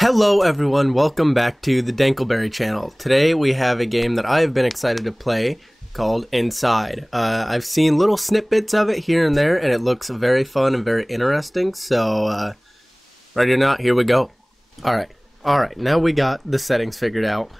Hello everyone, welcome back to the Dankel Berry channel. Today we have a game that I have been excited to play called Inside. Uh, I've seen little snippets of it here and there and it looks very fun and very interesting, so uh, ready or not, here we go. Alright, alright, now we got the settings figured out.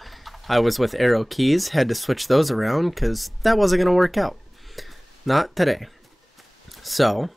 I was with arrow keys, had to switch those around because that wasn't going to work out. Not today. So,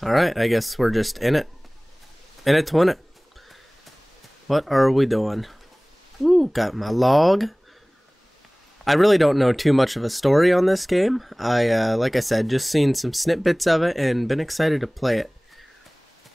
alright, I guess we're just in it. In it to win it. What are we doing? Ooh, got my log. I really don't know too much of a story on this game. I, uh, like I said, just seen some snippets of it and been excited to play it.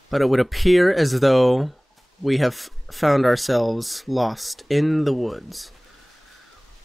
But it would appear as though we have found ourselves lost in the woods.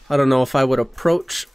I don't know if I would approach...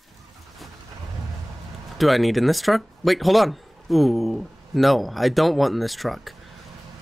Do I need in this truck? Wait, hold on. Ooh, no, I don't want in this truck.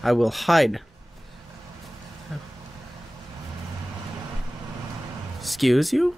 I will hide Excuse you?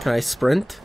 Can I sprint?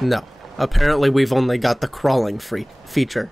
No. Apparently we've only got the crawling free feature.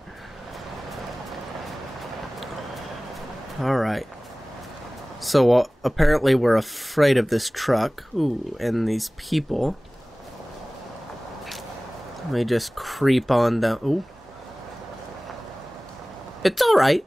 Alright. So uh, apparently we're afraid of this truck. Ooh, and these people. Let me just creep on down. Ooh. It's alright.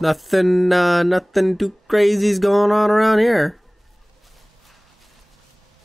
Nothing, uh, nothing too crazy's going on around here.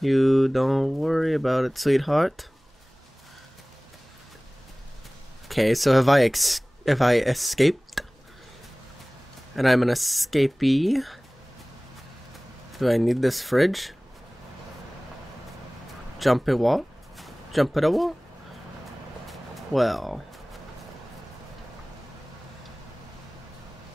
You don't worry about it, sweetheart. Okay, so have I ex have I escaped? And I'm an escapee. Do I need this fridge? Jump a wall? Jump at a wall? Well,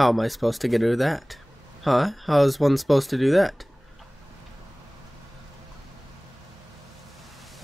How am I supposed to get to that? Huh? How is one supposed to do that?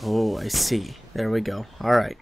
Oh, I see. There we go. Alright.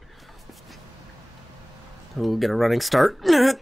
We'll get a running start.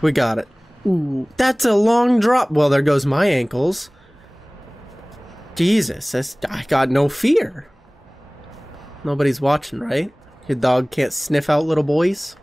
we got it. Ooh, that's a long drop. Well, there goes my ankles. Jesus, that's, I got no fear. Nobody's watching, right? Your dog can't sniff out little boys?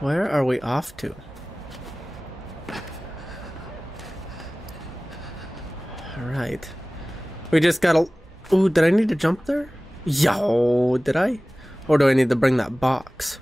Where are we off to? Alright. We just gotta... Ooh, did I need to jump there? Yo, did I? Or do I need to bring that box?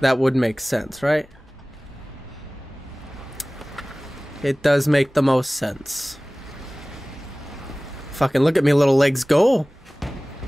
That would make sense, right? It does make the most sense. Fucking look at me little legs go!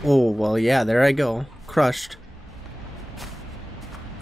Oh, well yeah, there I go. Crushed.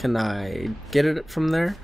Can I get it from there?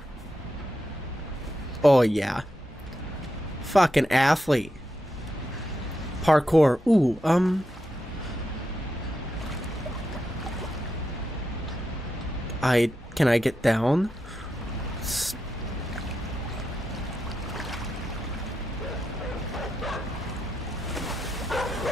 Oh, yeah. Fucking athlete. Parkour. Ooh, um... I... Can I get down?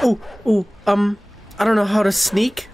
Oh, oh, um... I don't know how to sneak.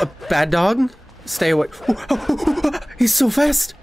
A bad dog? Stay away. He's so fast.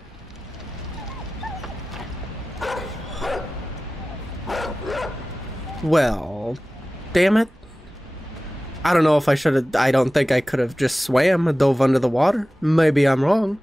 Well, damn it. I don't know if I should have, I don't think I could have just swam and dove under the water. Maybe I'm wrong.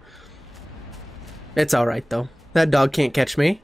It's alright though. That dog can't catch me.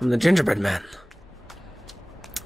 I'm the gingerbread man.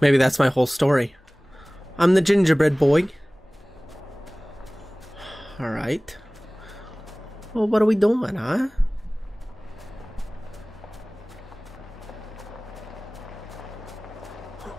Maybe that's my whole story. I'm the gingerbread boy. Alright. Well, what are we doing, huh?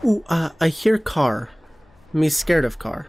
Ooh, uh, I hear car. Me scared of car.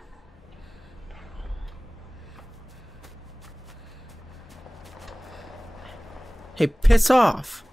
Hey, piss off!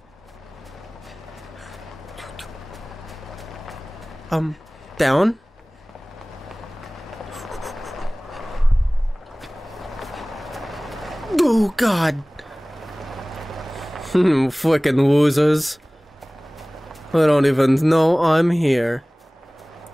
Um, down? God. Frickin' losers. I don't even know I'm here.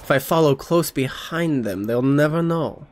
If I follow close behind them, they'll never know.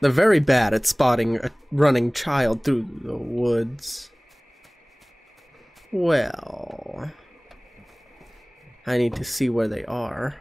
They're very bad at spotting a running child through the woods. Well... I need to see where they are.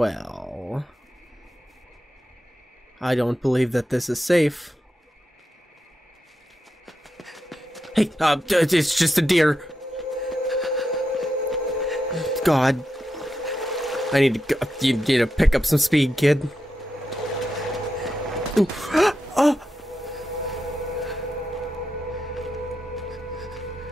Well... I don't believe that this is safe. Hey, uh, it's just a deer. God. I need to go, you need to pick up some speed, kid. Ooh. oh!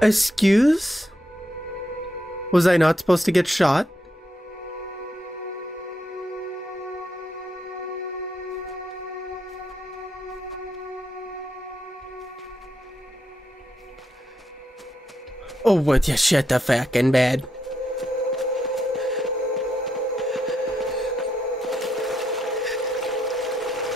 Excuse? Was I not supposed to get shot? Oh, what you shut the fucking bed.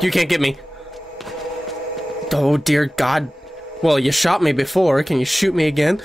You can't get me. Oh, dear God. Well, you shot me before. Can you shoot me again?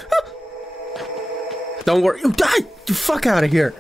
Don't worry. You die! You fuck out of here.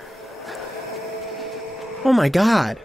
Oh my God.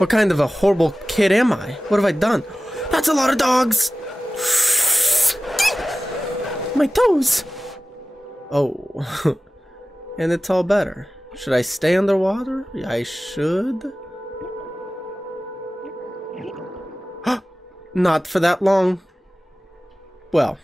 What kind of a horrible kid am I? What have I done? That's a lot of dogs! my toes! Oh. and it's all better. Should I stay underwater? I should. Not for that long. Well.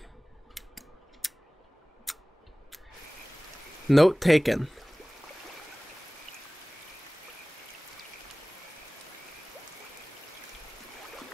Note taken.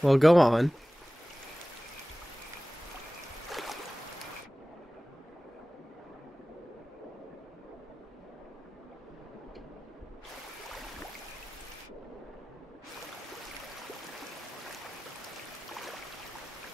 Well, go on.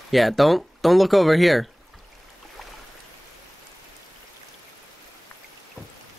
Yeah, don't don't look over here.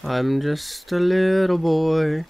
I'm just a little boy.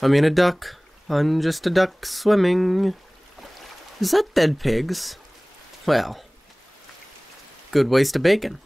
I mean a duck. I'm just a duck swimming. Is that dead pigs? Well, good waste of bacon.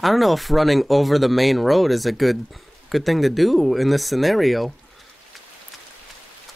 I don't know if running over the main road is a good good thing to do in this scenario.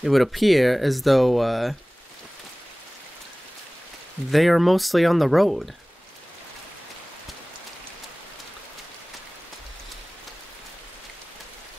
It would appear as though uh, they are mostly on the road.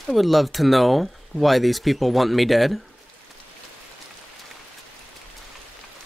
I would love to know why these people want me dead.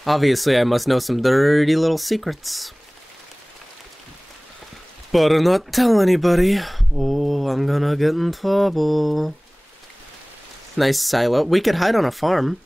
Obviously, I must know some dirty little secrets. Better not tell anybody. Oh, I'm gonna get in trouble. Nice silo. We could hide on a farm.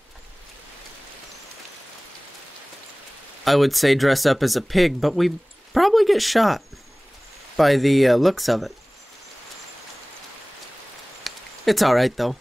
I would say dress up as a pig, but we probably get shot by the uh, looks of it. It's alright though.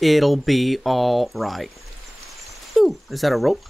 It'll be alright. Ooh, is that a rope?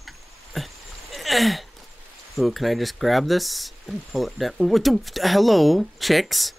Ooh, can I just grab this and pull it down? What the, hello, chicks.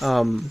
Um.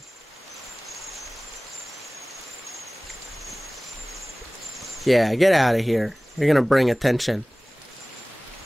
Yeah, get out of here. You're gonna bring attention.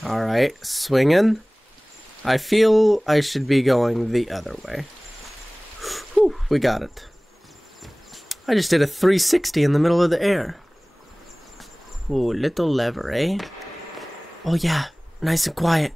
Alright, swinging. I feel I should be going the other way. Whew, we got it. I just did a 360 in the middle of the air. Ooh, little lever, eh? Oh yeah, nice and quiet.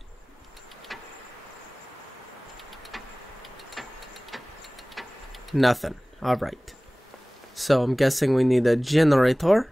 Nothing. Alright. So I'm guessing we need a generator.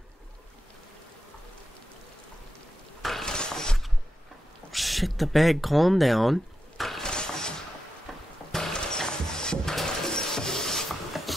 Shit the bag, calm down.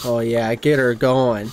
Oh yeah, get her going.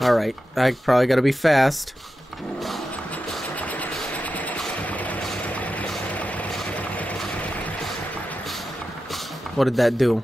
Alright, I probably gotta be fast. What did that do?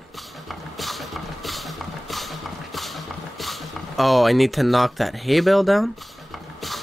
Oh, I need to knock that hay bale down?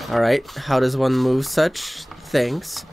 Alright, how does one move such things?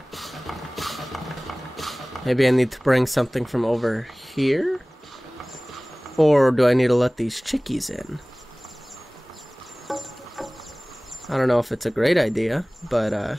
Maybe I need to bring something from over here? Or do I need to let these chickies in? I don't know if it's a great idea, but uh...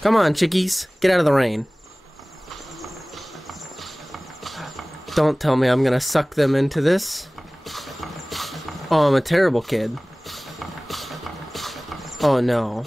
Come on, chickies. Get out of the rain. Don't tell me I'm gonna suck them into this. Oh, I'm a terrible kid. Oh no.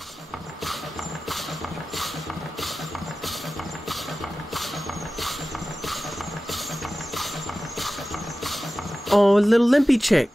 Oh, little limpy chick.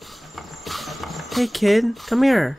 Hey kid, come here.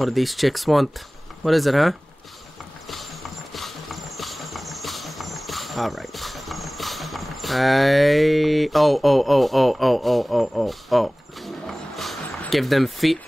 What do these chicks want? What is it, huh? Alright. I... Oh, oh, oh, oh, oh, oh, oh, oh, oh, oh. Give them feet.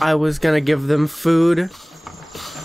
I was gonna give them food.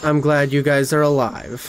I'm glad you guys are alive.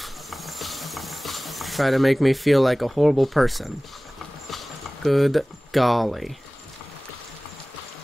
Try to make me feel like a horrible person. Good golly.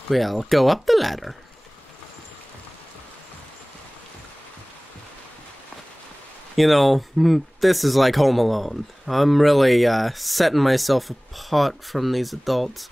Well, go up the ladder. You know, this is like Home Alone. I'm really uh, setting myself apart from these adults.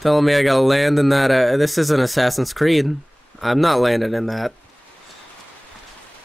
Telling me I gotta land in that. Uh, this isn't Assassin's Creed. I'm not landing in that.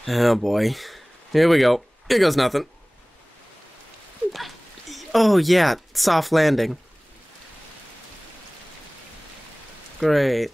Oh boy. Here we go. Here goes nothing. Oh yeah, soft landing. Great.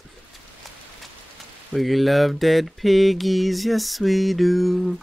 We love dead piggies, yes we do.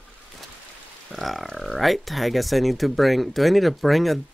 Alright, I guess I need to bring... Do I need to bring a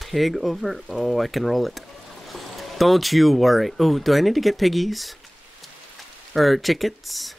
pig over? Oh, I can roll it. Don't you worry. Oh, do I need to get piggies? Or chickens?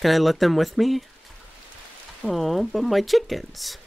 Can I let them with me? Oh, but my chickens.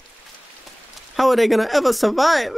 How are they gonna ever survive?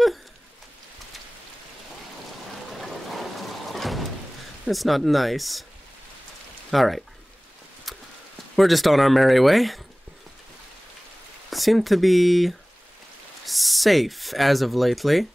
It's not nice. Alright. We're just on our merry way. Seem to be safe as of lately.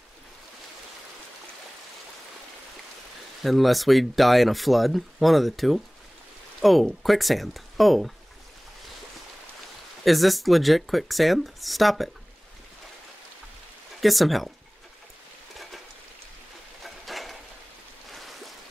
Unless we die in a flood. One of the two. Oh, quicksand. Oh, is this legit quicksand? Stop it. Get some help.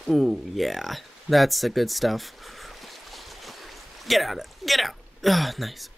Ooh, yeah. That's the good stuff. Get out of it. Get out. Oh, nice.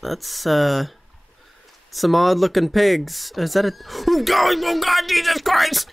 That's, uh... Some odd looking pigs. Is that a... Oh, God! Oh, God! Jesus Christ!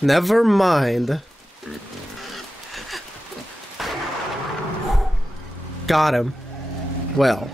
Never mind. Got him. Well.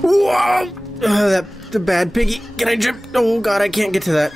Whoa! Uh, that the bad piggy. Can I jump? Oh god, I can't get to that.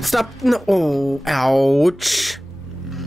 Stop. No. Oh, ouch.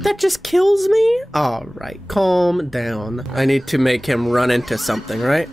That just kills me? Alright, calm down. I need to make him run into something, right?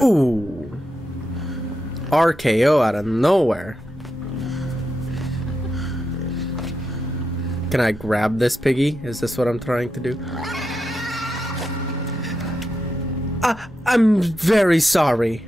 Ooh. RKO out of nowhere. Can I grab this piggy? Is this what I'm trying to do? Uh, I'm very sorry.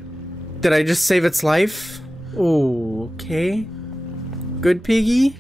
Did I just save its life? Okay. Good piggy?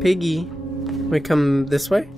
Piggy. We come this way?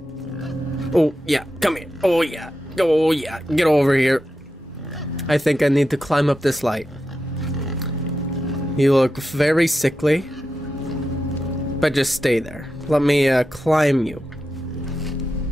Oh, yeah. Come here. Oh, yeah. Oh, yeah. Get over here. I think I need to climb up this light. You look very sickly. But just stay there. Let me uh, climb you.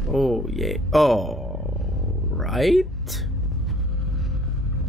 Oh, yeah. Oh, right?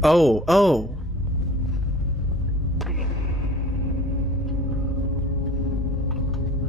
Oh, oh.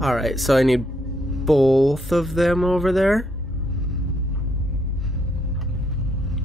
Alright, so I need both of them over there?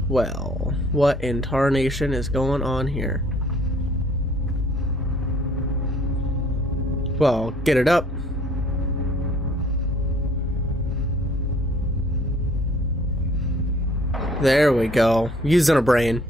Well, what in tarnation is going on here? Well, get it up. There we go. Using a brain.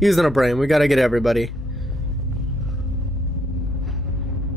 Using a brain. We gotta get everybody.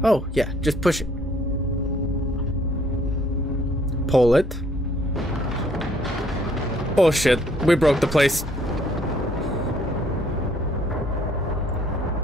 Oh, yeah. Just push it. Pull it. Oh shit. We broke the place.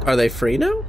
Are they free now?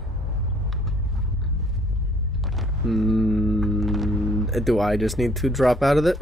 Mm, do I just need to drop out of it?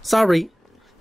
Sorry.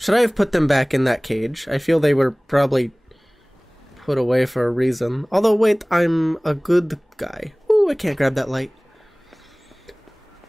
Should I have put them back in that cage? I feel they were probably put away for a reason. Although, wait, I'm a good guy. Ooh, I can't grab that light.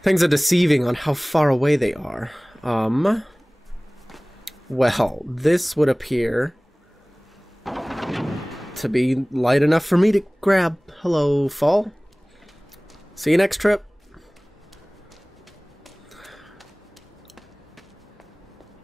Things are deceiving on how far away they are. Um, well, this would appear to be light enough for me to grab. Hello, fall. See you next trip.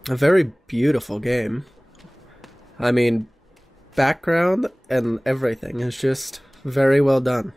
A very beautiful game. I mean, background and everything is just very well done.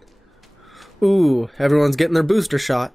Ooh, everyone's getting their booster shot.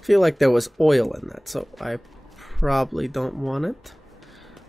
feel like there was oil in that, so I probably don't want it.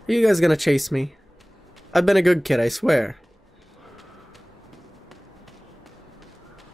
Are you guys gonna chase me? I've been a good kid, I swear.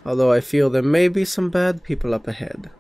Although I feel there may be some bad people up ahead.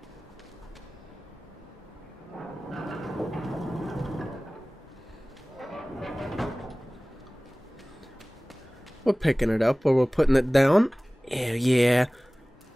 We're picking it up or we're putting it down. Yeah, yeah.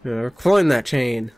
We're climb that chain.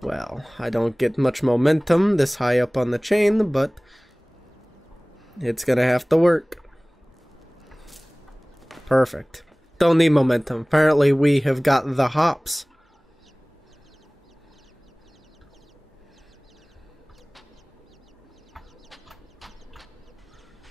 Well, I don't get much momentum this high up on the chain, but it's gonna have to work. Perfect. Don't need momentum. Apparently we have got the hops.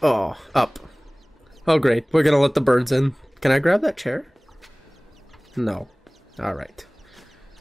Oh, up. Oh great, we're gonna let the birds in. Can I grab that chair? No. Alright.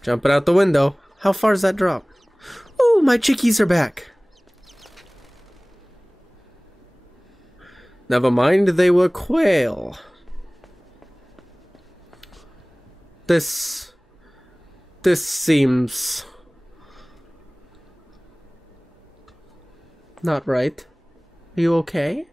Jumping out the window. How far does that drop? Oh, my chickies are back. Never mind, they were quail. This... This seems... Not right. Are you okay?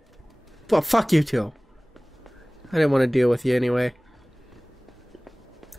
Well, fuck you two. I didn't want to deal with you anyway.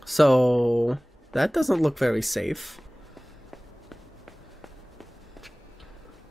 So, that doesn't look very safe.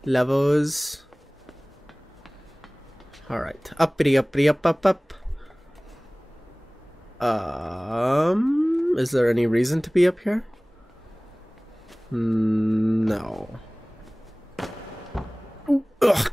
Levels. Alright. Uppity, uppity, up, up, up. Um, is there any reason to be up here? No. ugh.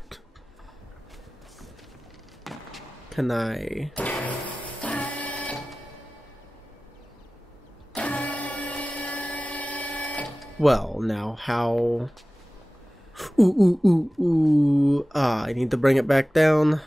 Can I... Well, now, how... Ooh, ooh, ooh, ooh. Ah, I need to bring it back down.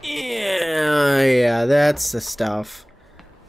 Yeah, yeah, that's the stuff.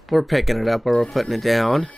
We're picking it up or we're putting it down.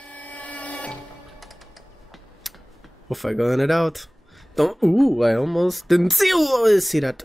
If I going it out. Don't, ooh, I almost didn't see, oh, see that.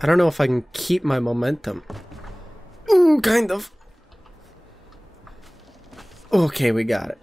I don't know if I can keep my momentum. Ooh, kind of. Okay, we got it.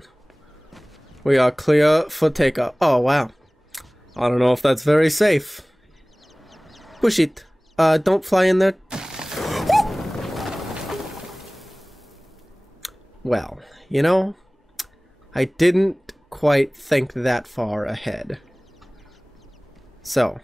We are clear for takeoff. Oh, wow. I don't know if that's very safe. Push it. Uh, don't fly in there. well, you know, I didn't quite think that far ahead. So.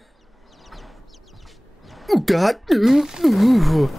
Oh, God. Ooh, ooh.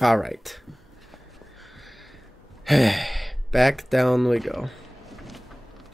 All right. Back down we go.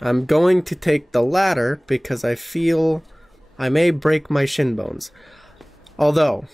I'm going to take the ladder because I feel I may break my shin bones. Although,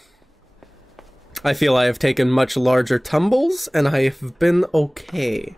I feel I have taken much larger tumbles and I have been okay.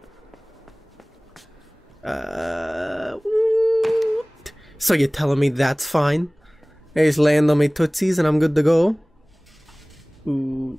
Uh, so you're telling me that's fine? I just land on my tootsies and I'm good to go? Ooh,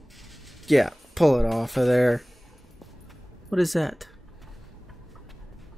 yeah. Pull it off of there. What is that?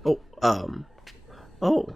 Oh, um. Oh.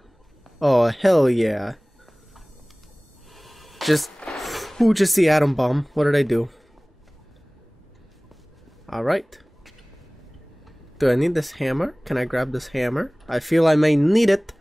Oh, hell yeah. Just. Ooh, just the atom bomb. What did I do? Alright. Do I need this hammer? Can I grab this hammer? I feel I may need it.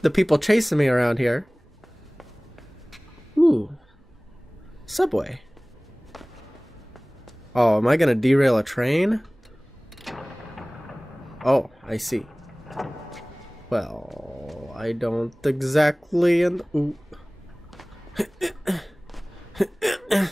The people chasing me around here. Ooh. Subway. Oh, am I gonna derail a train? Oh, I see. Well, I don't exactly and ooh.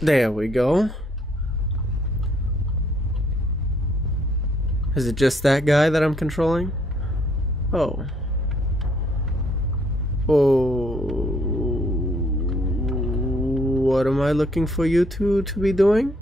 There we go. Is it just that guy that I'm controlling? Oh. Oh. What am I looking for you two to be doing?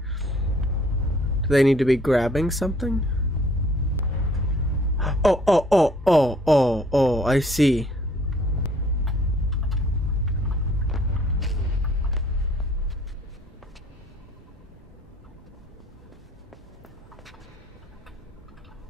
Do they need to be grabbing something? Oh, oh, oh, oh, oh, oh, I see.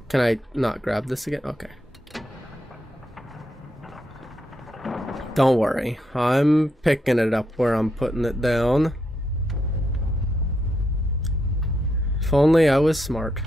Can I not grab this again? Okay. Don't worry. I'm picking it up where I'm putting it down. If only I was smart.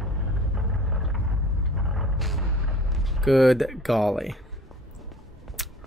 Good golly.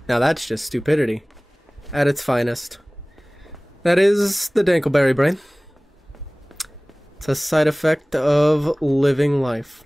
Now that's just stupidity. At its finest. That is the Dankel Berry brain. It's a side effect of living life.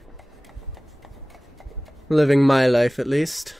Living my life, at least.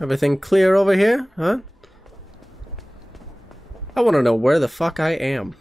Everything clear over here, huh? I want to know where the fuck I am.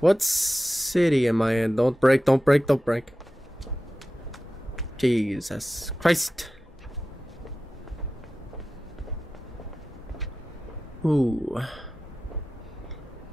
What city am I in? Don't break, don't break, don't break. Jesus Christ. Ooh.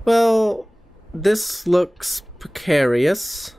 Well, this looks precarious.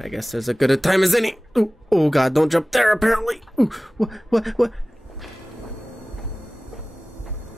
I guess there's a good a time as any. Ooh, oh god, don't jump there apparently. Ooh, what, what, what?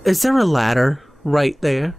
Is there a ladder right there?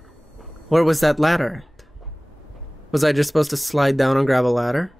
Where was that ladder? Was I just supposed to slide down and grab a ladder?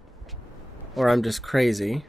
Or I'm just crazy?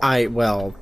I, well,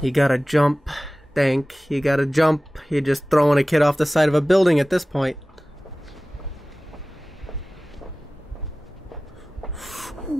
you gotta jump, Dank. You gotta jump. You're just throwing a kid off the side of a building at this point.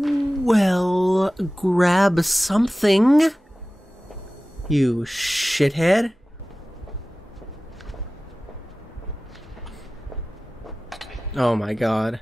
Well, grab something. You shithead. Oh my god.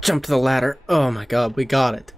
Jump to the ladder. Oh my god, we got it.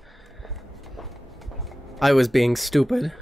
I was being stupid.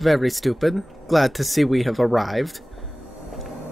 Very stupid. Glad to see we have arrived.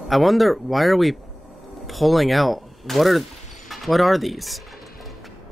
I wonder, why are we pulling out? What are what are these?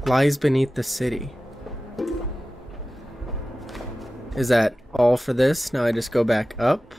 Lies beneath the city. Is that all for this? Now I just go back up?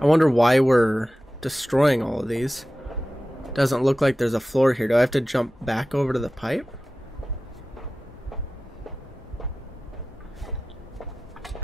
I wonder why we're destroying all of these. Doesn't look like there's a floor here. Do I have to jump back over to the pipe?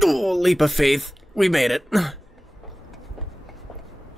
Oh, leap of faith. We made it.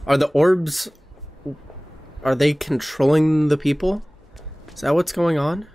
Are the orbs are they controlling the people? Is that what's going on?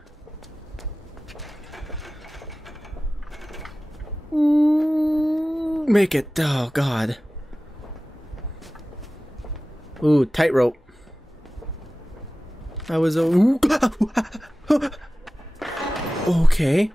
Make it. Oh, God. Ooh, tightrope. I was a. okay.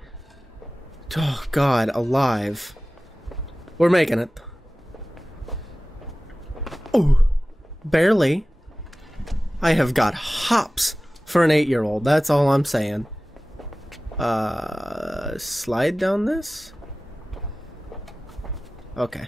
Oh, God, alive. We're making it. Oh, barely. I have got hops for an eight-year-old. That's all I'm saying. Uh, slide down this? Okay.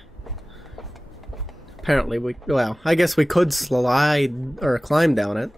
Apparently we, well, I guess we could slide or climb down it.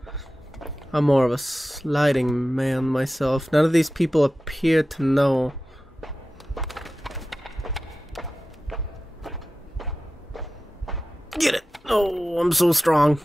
I'm more of a sliding man myself. None of these people appear to know. Get it! Oh, I'm so strong.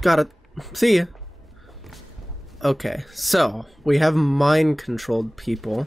Got it. See ya. Okay, so we have mind-controlled people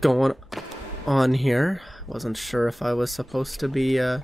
going on here. Wasn't sure if I was supposed to be uh,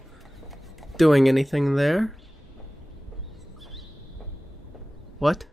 doing anything there. What?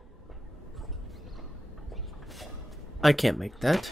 I can't make that.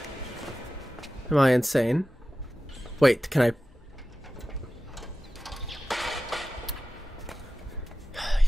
Am I insane? Wait, can I...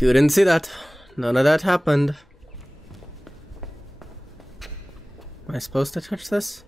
You didn't see that. None of that happened. Am I supposed to touch this?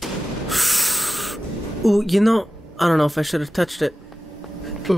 Ooh, you know, I don't know if I should have touched it.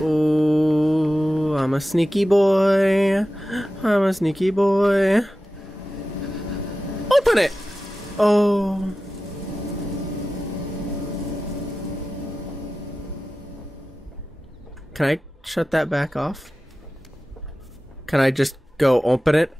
Ooh, I'm a sneaky boy. I'm a sneaky boy. Open it! Oh. Can I shut that back off? Can I just go open it?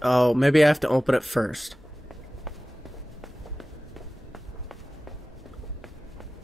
Oh, maybe I have to open it first.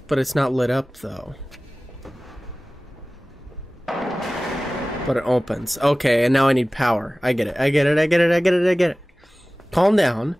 But it's not lit up though. But it opens. Okay, and now I need power. I get it. I get it. I get it. I get it. I get it. Calm down.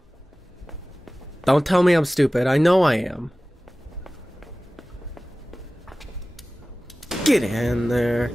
Don't tell me I'm stupid. I know I am. Get in there.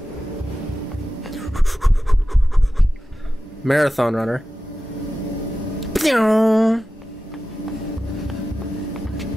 Marathon runner.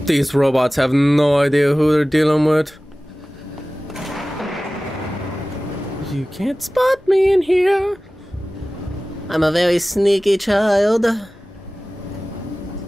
These robots have no idea who they're dealing with. You can't spot me in here. I'm a very sneaky child.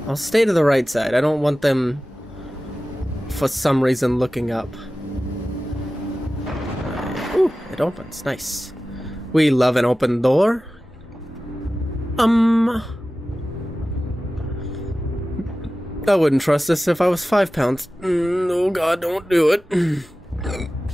I'll stay to the right side. I don't want them, for some reason, looking up. It opens. Nice. We love an open door. Um... I wouldn't trust this if I was five pounds. Mm, oh god, don't do it.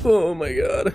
oh my god.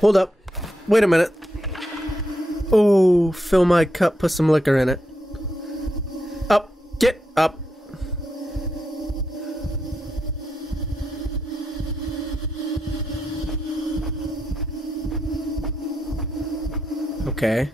Hold up. Wait a minute. Oh, fill my cup, put some liquor in it. Up, get up. Okay.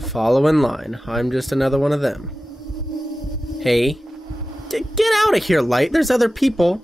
Follow in line. I'm just another one of them. Hey. Get out of here, Light. There's other people.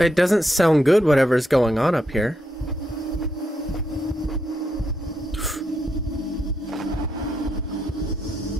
It doesn't sound good, whatever's going on up here.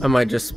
I might just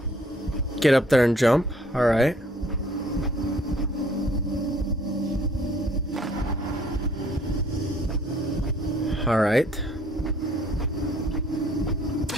get up there and jump. Alright. Alright.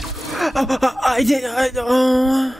I did. I, uh...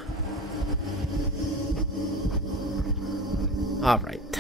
All right.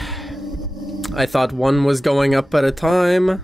I thought one was going up at a time,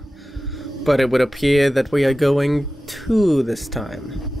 but it would appear that we are going two this time.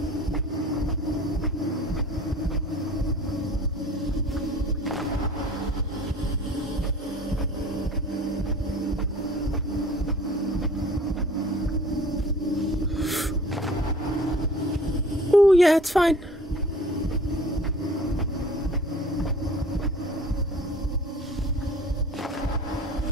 yeah, it's fine.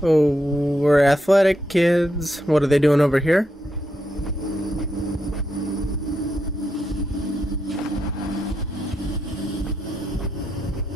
Oh, we're athletic kids. What are they doing over here?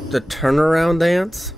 The turnaround dance?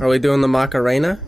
Are we doing the Macarena?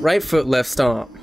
Right foot, left stomp.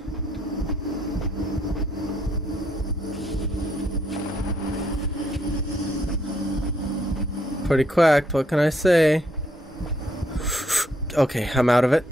Pretty quacked, what can I say? okay, I'm out of it.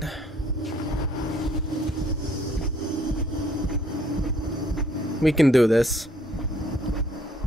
We can do this.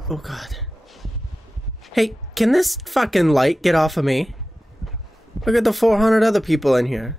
Oh god. Hey, can this fucking light get off of me? Look at the 400 other people in here.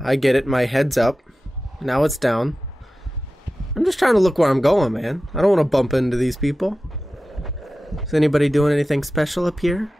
I get it, my head's up. Now it's down. I'm just trying to look where I'm going, man. I don't want to bump into these people. Is anybody doing anything special up here?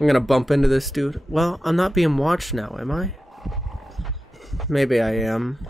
I'm gonna bump into this dude. Well, I'm not being watched now, am I? Maybe I am.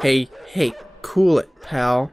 Hey, hey, cool it, pal.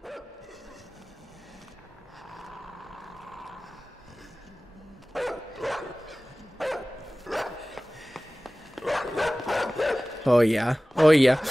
Oh yeah, oh yeah.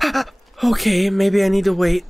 okay, maybe I need to wait.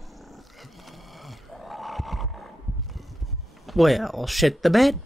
Well, shit the bed.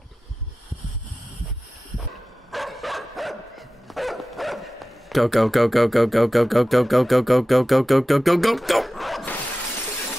Go, go, go, go, go, go, go, go, go, go, go, go, go, go, go, go, go, go, go.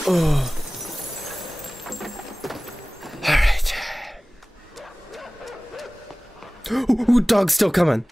Oh. All right. Ooh, dog's still coming.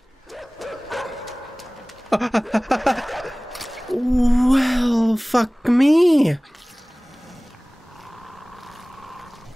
well, fuck me.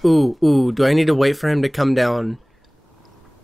Ooh, ooh, do I need to wait for him to come down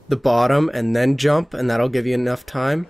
the bottom and then jump and that'll give you enough time?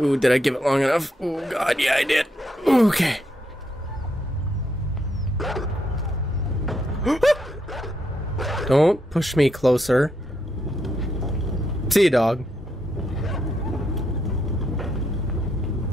Ooh, did I give it long enough? Oh god, yeah I did. Okay. Don't push me closer. See you, dog.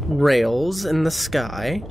Rails in the sky.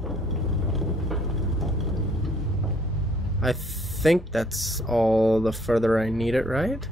I think that's all the further I need it, right?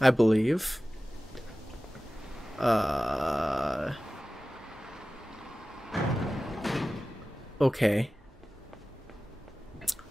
I believe. Uh... Okay.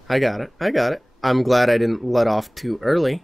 I got it. I got it. I'm glad I didn't let off too early.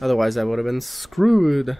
Otherwise, I would have been screwed.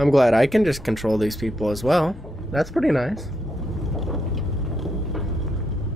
I'm glad I can just control these people as well. That's pretty nice.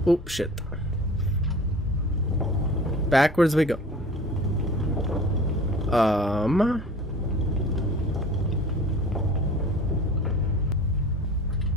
Oop, shit. Backwards we go. Um...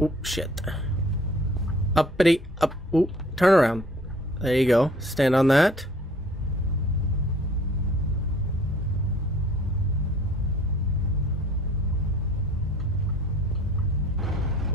Oop, shit. Uppity, up, oop, turn around. There you go. Stand on that.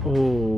Ooh.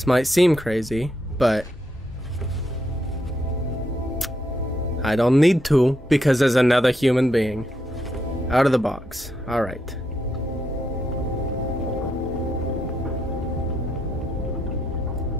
This might seem crazy, but I don't need to because there's another human being. Out of the box. Alright.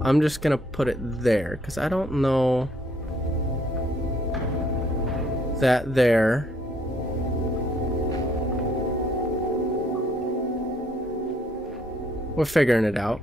I'm just gonna put it there because I don't know that there. We're figuring it out.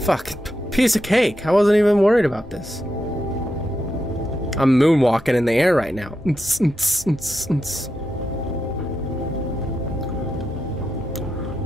Fuck, piece of cake. I wasn't even worried about this. I'm moonwalking in the air right now.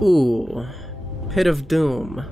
Ooh, Pit of Doom.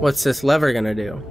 What's this lever gonna do?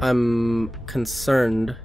I'm concerned.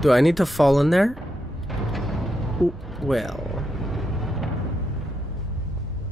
Do I need to fall in there? Ooh, well.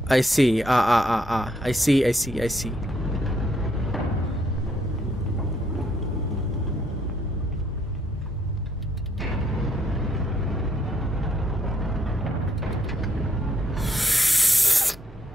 I see. Ah, ah, ah, ah. I see, I see, I see.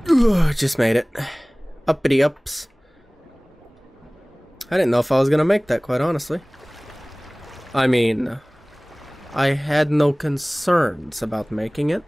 just made it. Uppity ups. I didn't know if I was gonna make that, quite honestly. I mean, I had no concerns about making it.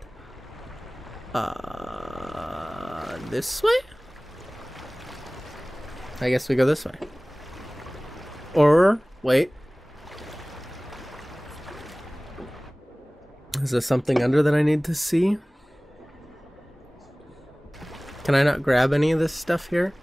Uh, this way? I guess we go this way. Or, wait. Is there something under that I need to see? Can I not grab any of this stuff here?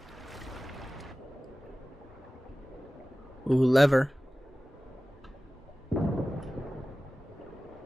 Ooh, lever.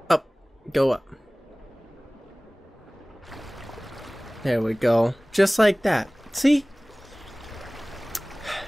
Up. Go up. There we go. Just like that. See?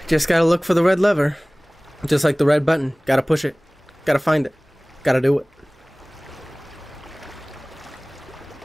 Just gotta look for the red lever. Just like the red button. Gotta push it. Gotta find it. Gotta do it.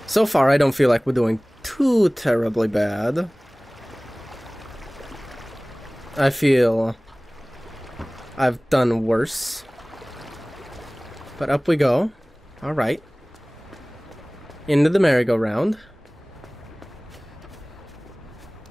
So far, I don't feel like we're doing too terribly bad. I feel I've done worse. But up we go. Alright. Into the merry-go-round.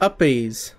Uppies.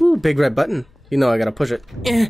Ooh, big red button. You know I gotta push it. Eh.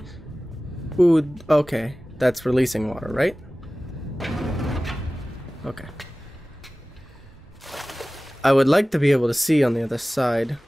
Ooh, okay. That's releasing water, right? Okay. I would like to be able to see on the other side.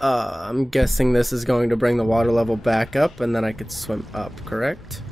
Uh, I'm guessing this is going to bring the water level back up and then I could swim up, correct?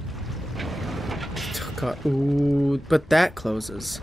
God, ooh, but that closes.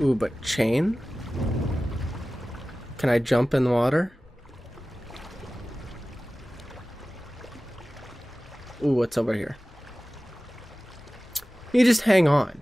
Ooh, but chain? Can I jump in the water? Ooh, what's over here? You just hang on.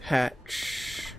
Hatch.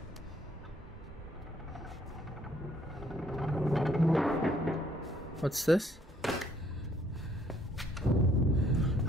What's this?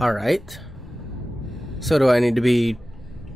Alright. So do I need to be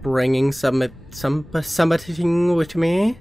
bringing some some something with me?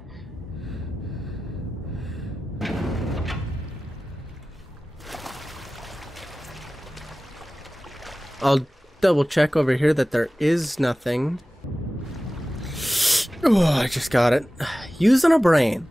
I'll double check over here that there is nothing. Oh, I just got it. Using a brain.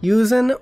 Using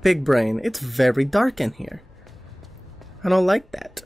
big brain. It's very dark in here. I don't like that.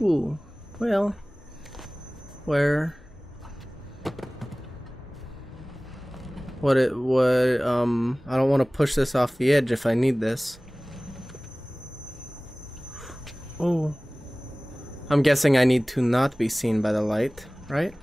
Ooh, well, where? What it, what, um, I don't want to push this off the edge if I need this. Oh. I'm guessing I need to not be seen by the light, right?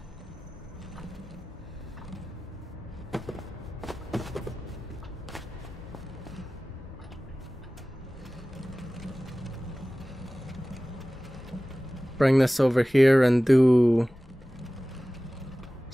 Bring this over here and do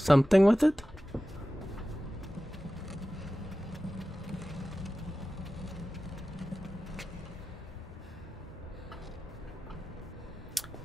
something with it?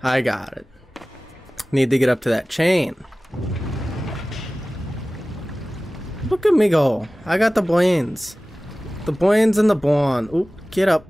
I got it. Need to get up to that chain. Look at me go. I got the brains. The brains and the bond. Oop, get up.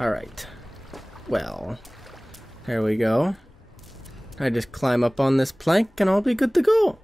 Alright. Well, there we go. I just climb up on this plank and I'll be good to go.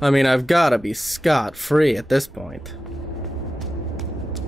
I mean, I've gotta be scot-free at this point.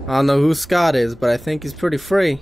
I don't know who Scott is, but I think he's pretty free.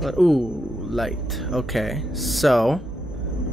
But, ooh, light. Okay, so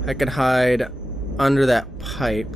I could hide under that pipe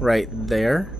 right there.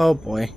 Oh boy.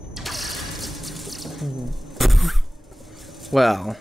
well,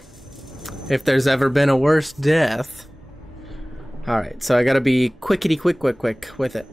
if there's ever been a worse death. Alright, so I gotta be quickity quick quick quick with it.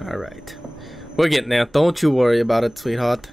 Alright. We're getting there. Don't you worry about it, sweetheart.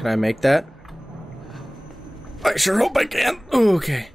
Can I make that? I sure hope I can. Okay.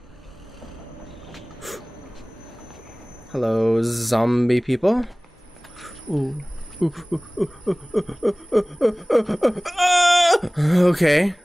Hello, zombie people. Ooh. okay.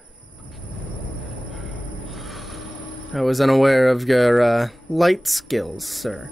I was unaware of your uh, light skills, sir.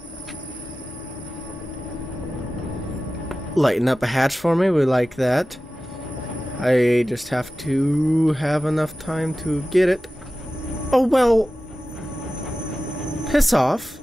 Lighten up a hatch for me, we like that. I just have to have enough time to get it. Oh, well... Piss off.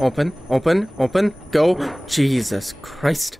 Open, open, open, go. Jesus Christ.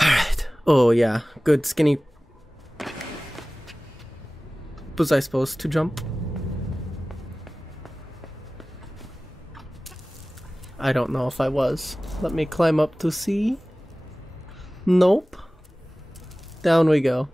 Alright. Oh, yeah. Good skinny... Was I supposed to jump? I don't know if I was. Let me climb up to see. Nope. Down we go.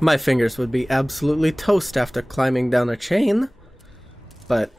My fingers would be absolutely toast after climbing down a chain. But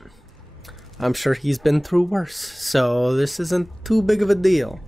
I'm sure he's been through worse, so this isn't too big of a deal.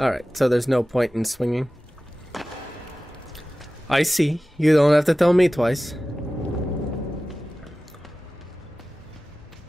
Alright, so there's no point in swinging. I see. You don't have to tell me twice.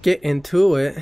Get into it.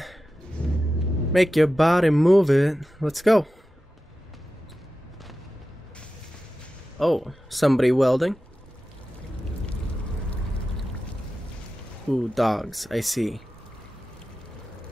Make your body move it. Let's go. Oh, somebody welding. Ooh, dogs. I see.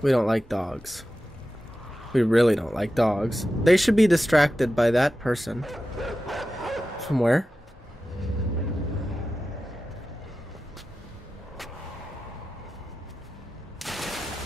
We don't like dogs. We really don't like dogs. They should be distracted by that person. From where?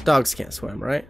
Dogs can't swim, right?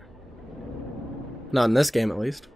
Not in this game, at least.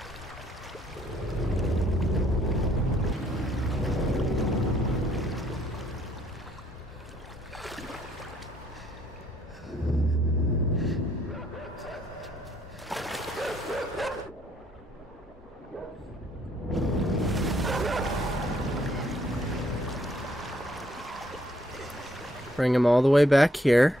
Bring him all the way back here.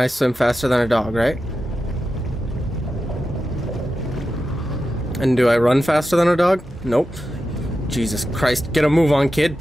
I swim faster than a dog, right? And do I run faster than a dog? Nope. Jesus Christ, get a move on, kid.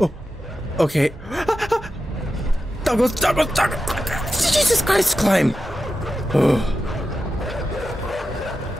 Oh, okay. Douglas, Douglas, Douglas. Jesus Christ, climb. Oh.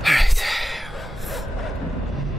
Alright.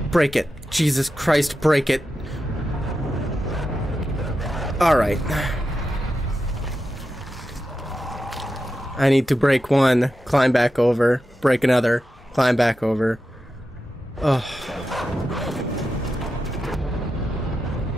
Break it. Jesus Christ, break it. Alright. I need to break one, climb back over, break another, climb back over. Oh.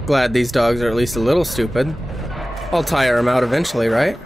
Glad these dogs are at least a little stupid. I'll tire them out eventually, right?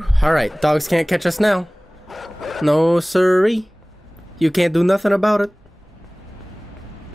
Whew. Alright, dogs can't catch us now. No siree. You can't do nothing about it.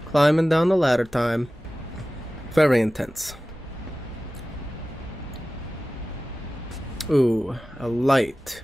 Climbing down the ladder time. Very intense. Ooh, a light.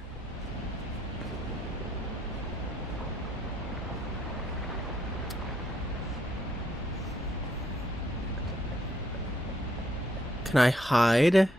Can I hide?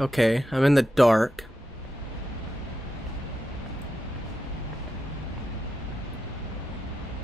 Okay, I'm in the dark.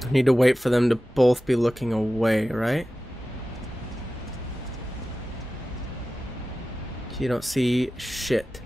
I need to wait for them to both be looking away, right? You don't see shit.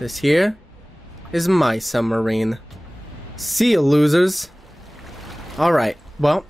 This here is my submarine. See you, losers. Alright, well,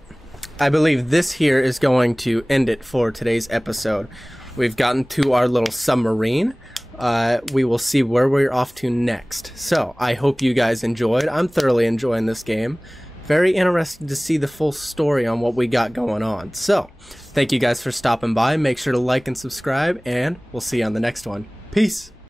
I believe this here is going to end it for today's episode. We've gotten to our little submarine. Uh, we will see where we're off to next. So, I hope you guys enjoyed. I'm thoroughly enjoying this game. Very interested to see the full story on what we got going on. So, thank you guys for stopping by. Make sure to like and subscribe, and we'll see you on the next one. Peace!